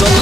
Final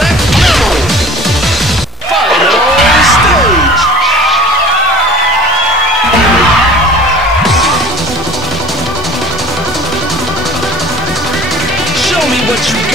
stage. Show me what you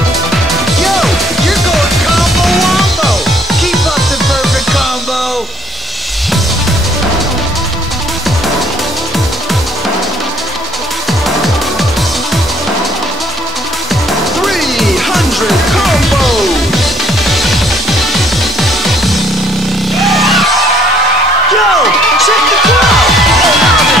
crowd! The crowd!